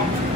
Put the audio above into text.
Wow.